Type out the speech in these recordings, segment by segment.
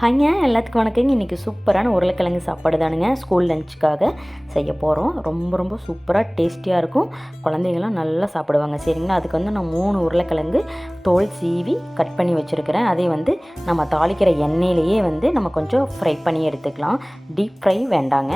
ஹாய்ங்க எல்லாத்துக்கும் வணக்கங்க. இன்றைக்கி சூப்பரான உருளைக்கிழங்கு சாப்பாடு தானுங்க. ஸ்கூல் லஞ்சுக்காக செய்ய போகிறோம் ரொம்ப ரொம்ப சூப்பராக டேஸ்டியாக இருக்கும். குழந்தைங்களாம் நல்லா சாப்பிடுவாங்க. சரிங்களா? அதுக்கு வந்து நான் மூணு உருளைக்கிழங்கு தோல் சீவி கட் பண்ணி வச்சுருக்கிறேன். அதே வந்து நம்ம தாளிக்கிற எண்ணெயிலேயே வந்து நம்ம கொஞ்சம் ஃப்ரை பண்ணி எடுத்துக்கலாம். டீப் ஃப்ரை வேண்டாங்க.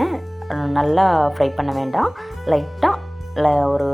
நல்லா ஃப்ரை பண்ண வேண்டாம். லைட்டாக ஒரு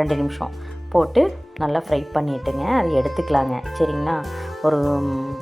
ரெண்டு நிமிஷம் போட்டு நல்லா ஃப்ரை பண்ணிட்டுங்க. அதை எடுத்துக்கலாங்க. சரிங்களா? ஒரு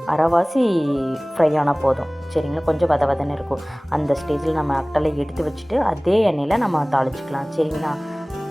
அரைவாசி ஃப்ரை ஆனால் போதும். சரிங்களா? கொஞ்சம் வத வதன்னு இருக்கும். அந்த ஸ்டேஜில் நம்ம அட்டலை எடுத்து வச்சுட்டு அதே எண்ணெயில் நம்ம தாளிச்சிக்கலாம். சரிங்களா?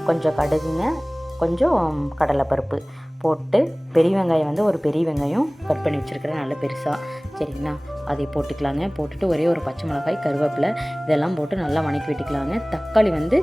கொஞ்சம் கடுகுங்க கொஞ்சம் கடலைப்பருப்பு. போட்டு பெரிய வெங்காயம் வந்து ஒரு பெரிய வெங்காயம் கட் பண்ணி வச்சுருக்கிறேன் நல்ல பெருசாக சரிங்களா? அதை போட்டுக்கலாங்க. போட்டுட்டு ஒரே ஒரு பச்சை மிளகாய் கருவேப்பிலை இதெல்லாம் போட்டு நல்லா வணக்கி விட்டுக்கலாங்க. தக்காளி வந்து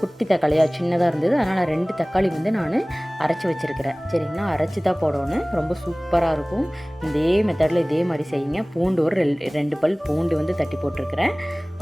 குட்டி தக்காளியாக சின்னதாக இருந்தது. அதனால் ரெண்டு தக்காளி வந்து நான் அரைச்சி வச்சுருக்கிறேன். சரிங்களா? அரைச்சி தான் போடணும். ரொம்ப சூப்பராக இருக்கும். இதே மெத்தடில் இதே மாதிரி செய்யுங்க. பூண்டு ஒரு ரெண்டு பல் பூண்டு வந்து தட்டி போட்டிருக்கிறேன்.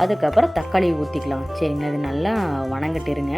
அதுக்கப்புறம் தக்காளி ஊற்றிக்கலாம் சரிங்களா? இது நல்லா வணங்கிட்டுருங்க.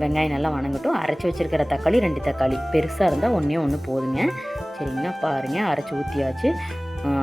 வெங்காயம் நல்லா வணங்கட்டும். அரைச்சி வச்சுருக்கிற தக்காளி ரெண்டு தக்காளி. பெருசாக இருந்தால் ஒன்றே ஒன்று போதுங்க. சரிங்களா? பாருங்கள் அரைச்சி ஊற்றியாச்சு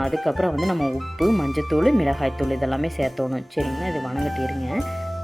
அதுக்கப்புறம் வந்து நம்ம உப்பு மஞ்சத்தூள் மிளகாய்த்தூள் இதெல்லாமே சேர்த்தோணும். சரிங்களா? இது வணங்கிட்டிருங்க.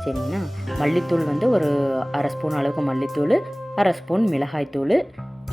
சரிங்களா? மல்லித்தூள் வந்து ஒரு அரை ஸ்பூன் அளவுக்கு மல்லித்தூள் அரை ஸ்பூன் மிளகாய்த்தூள்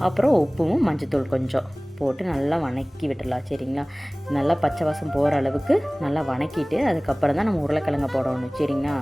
அப்புறம் உப்பும் மஞ்சத்தூள் கொஞ்சம் போட்டு நல்லா வணக்கி விட்டுடலாம். சரிங்களா? நல்லா பச்சை வாசம் போகிற அளவுக்கு நல்லா வணக்கிட்டு அதுக்கப்புறம் தான் நம்ம உருளைக்கிழங்க போடணும். சரிங்களா?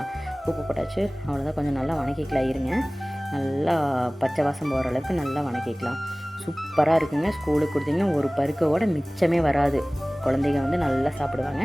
உப்பு போட்டாச்சு. அவ்வளோதான் கொஞ்சம் நல்லா வணக்கிக்கலாம். இருங்க. நல்லா பச்சை வாசம் போகிற அளவுக்கு நல்லா வணக்கிக்கலாம். சூப்பராக இருக்குங்க. ஸ்கூலுக்கு கொடுத்தீங்கன்னா ஒரு பருக்கோட மிச்சமே வராது. குழந்தைங்க வந்து நல்லா சாப்பிடுவாங்க.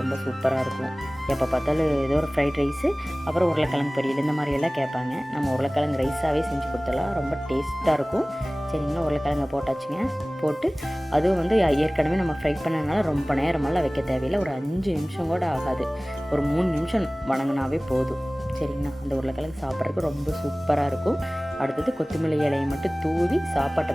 ரொம்ப சூப்பராக இருக்கும். எப்போ பார்த்தாலும் ஏதோ ஒரு ஃப்ரைட் ரைஸு அப்புறம் உருளைக்கிழங்கு பொரியல் இந்த மாதிரியெல்லாம் கேட்பாங்க. நம்ம உருளைக்கிழங்கு ரைஸாகவே செஞ்சு கொடுத்தலாம் ரொம்ப டேஸ்ட்டாக இருக்கும். சரிங்களா? உருளைக்கிழங்க போட்டாச்சுங்க. போட்டு அதுவும் வந்து ஏற்கனவே நம்ம ஃப்ரை பண்ணதுனால ரொம்ப நேரமெல்லாம் வைக்க தேவையில்லை. ஒரு அஞ்சு நிமிஷம் கூட ஆகாது. ஒரு மூணு நிமிஷம் வணங்கினாவே போதும். சரிங்களா? அந்த உருளைக்கிழங்கு சாப்பிட்றதுக்கு ரொம்ப சூப்பராக இருக்கும். அடுத்தது கொத்தமல்லி இலையை மட்டும் தூவி சாப்பாட்டை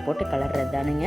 போட்டு கலர்றது தானுங்க.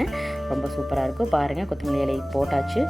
ரொம்ப சூப்பராக இருக்கும். பாருங்கள் கொத்தமல்லி இலை போட்டாச்சு.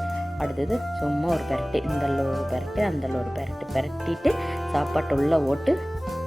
அடுத்தது சும்மா ஒரு பெரட்டு இந்தல்ல ஒரு பெரட்டு அந்தல்ல ஒரு பெரட்டு. பெரட்டிட்டு சாப்பாட்டை உள்ளே ஓட்டு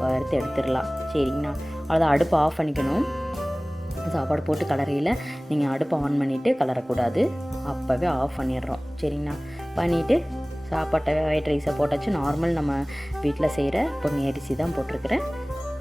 வறுத்து எடுத்துடலாம். சரிங்கண்ணா அவ்வளோதான் அடுப்பை ஆஃப் பண்ணிக்கணும். சாப்பாடு போட்டு கலரையில் நீங்கள் அடுப்பை ஆன் பண்ணிவிட்டு கலரக்கூடாது. அப்போவே ஆஃப் பண்ணிடுறோம். சரிங்கண்ணா பண்ணிவிட்டு சாப்பாட்டை ஒயிட் ரைஸை போட்டாச்சு. நார்மல் நம்ம வீட்டில் செய்கிற பொன்னி அரிசி தான் போட்டிருக்கிறேன்.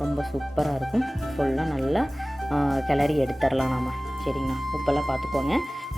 ரொம்ப சூப்பராக இருக்கும். ஃபுல்லாக நல்லா கிளறி எடுத்துடலாம் நாம். சரிங்கண்ணா உப்பெல்லாம் பார்த்துக்கோங்க.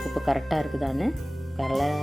உப்பு கரெக்டாக இருக்குதான்னு கலர்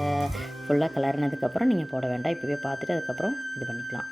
ஃபுல்லாக கலர்னதுக்கப்புறம் நீங்கள் போட வேண்டாம். இப்போவே பார்த்துட்டு அதுக்கப்புறம் இது பண்ணிக்கலாம்.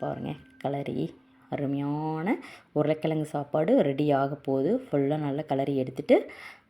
பாருங்க கலரி அருமையான உருளைக்கிழங்கு சாப்பாடு ரெடி ஆக போகுது. ஃபுல்லாக நல்லா கலரி எடுத்துகிட்டு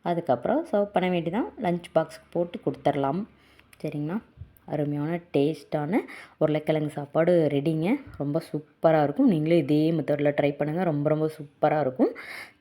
அதுக்கப்புறம் சர்வ் பண்ண வேண்டியதான் லஞ்ச் பாக்ஸ் போட்டு கொடுத்துர்லாம் சரிங்களா? அருமையான டேஸ்ட்டான உருளைக்கிழங்கு சாப்பாடு ரெடிங்க. ரொம்ப சூப்பராக இருக்கும். நீங்களும் இதே மெத்தடில் ட்ரை பண்ணுங்கள் ரொம்ப ரொம்ப சூப்பராக இருக்கும்.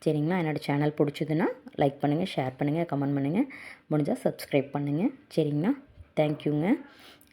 சரிங்களா? என்னோடய சேனல் பிடிச்சதுன்னா லைக் பண்ணுங்கள் ஷேர் பண்ணுங்கள் கமெண்ட் பண்ணுங்கள் முடிஞ்சால் சப்ஸ்கிரைப் பண்ணுங்கள் சரிங்களா? தேங்க்யூங்க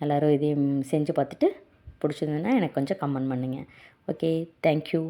எல்லோரும் இதையும் செஞ்சு பார்த்துட்டு பிடிச்சதுன்னா எனக்கு கொஞ்சம் கமெண்ட் பண்ணுங்கள் ஓகே தேங்க்யூ